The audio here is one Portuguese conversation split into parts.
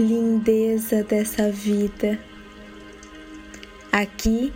lindeza dessa vida. Aqui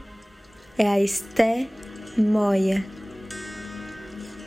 é a Esté Moia.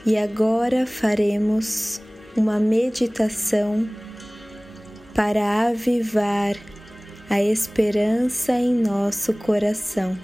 E agora faremos uma meditação para avivar a esperança em nosso coração.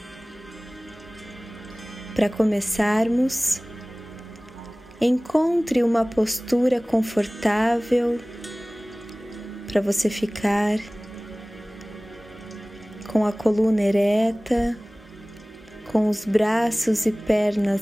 Para começarmos, encontre uma postura confortável para você ficar com a coluna ereta, com os braços e pernas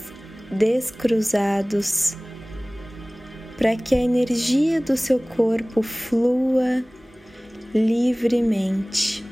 descruzados, para que a energia do seu corpo flua livremente.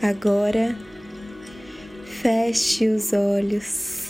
Agora, feche os olhos.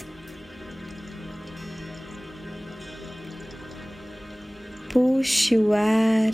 Puxe o ar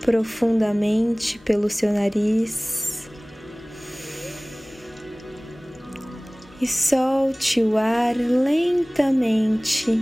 profundamente pelo seu nariz e solte o ar lentamente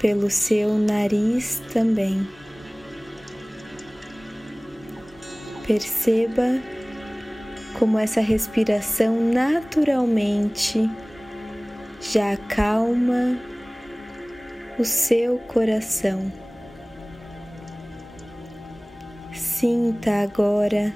pelo seu nariz também. Perceba como essa respiração naturalmente já acalma o seu coração. Sinta agora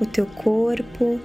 o teu corpo,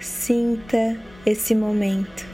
sinta esse momento.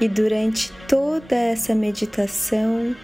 E durante toda essa meditação,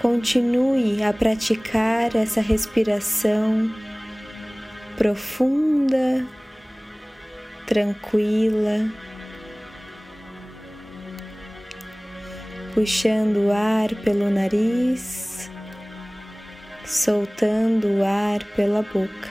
continue a praticar essa respiração profunda, tranquila puxando o ar pelo nariz, soltando o ar pela boca.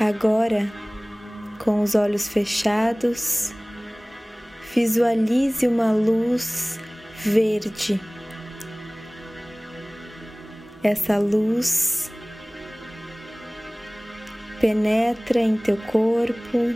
Agora, com os olhos fechados, visualize uma luz verde. Essa luz penetra em teu corpo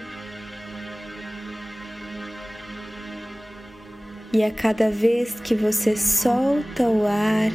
E a cada vez que você solta o ar,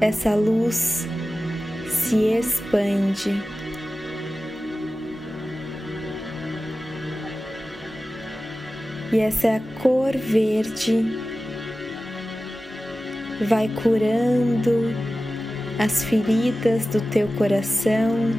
essa luz se expande. E essa cor verde vai curando as feridas do teu coração,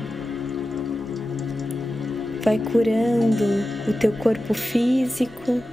vai curando o teu corpo físico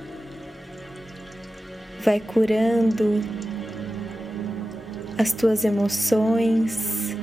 vai curando as tuas emoções.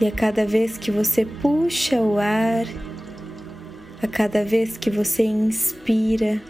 E a cada vez que você puxa o ar, a cada vez que você inspira,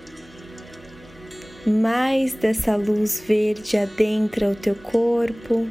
mais dessa luz verde adentra o teu corpo,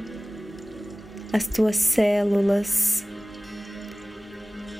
as tuas células,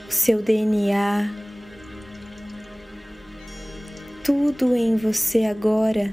o seu DNA tudo em você agora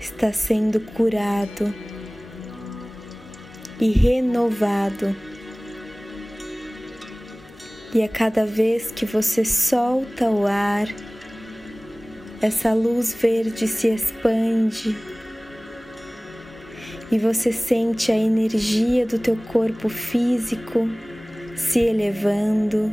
está sendo curado e renovado. E a cada vez que você solta o ar, essa luz verde se expande e você sente a energia do teu corpo físico se elevando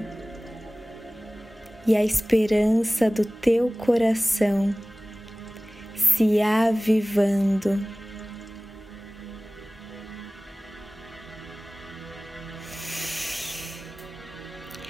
e a esperança do teu coração se avivando.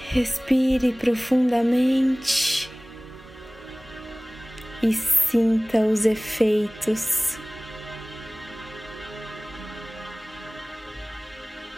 Respire profundamente e sinta os efeitos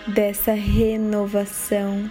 dessa renovação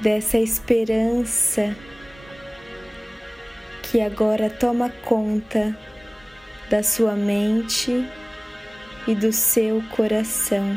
dessa esperança que agora toma conta da sua mente e do seu coração.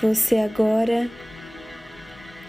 Você agora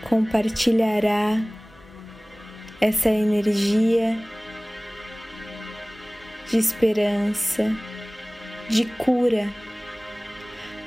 compartilhará essa energia de esperança, de cura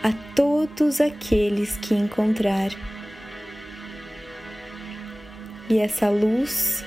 a todos aqueles que encontrar. E essa luz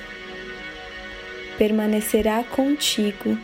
permanecerá contigo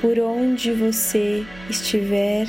por onde você estiver.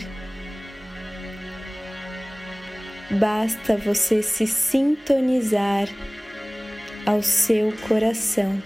Basta você se sintonizar ao seu coração.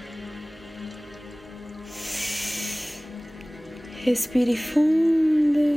Respire fundo.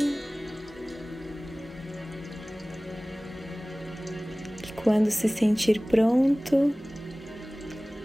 E quando se sentir pronto,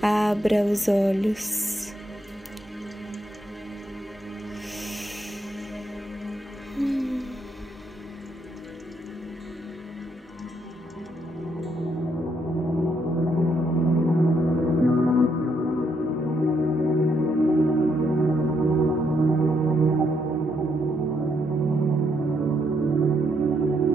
abra os olhos.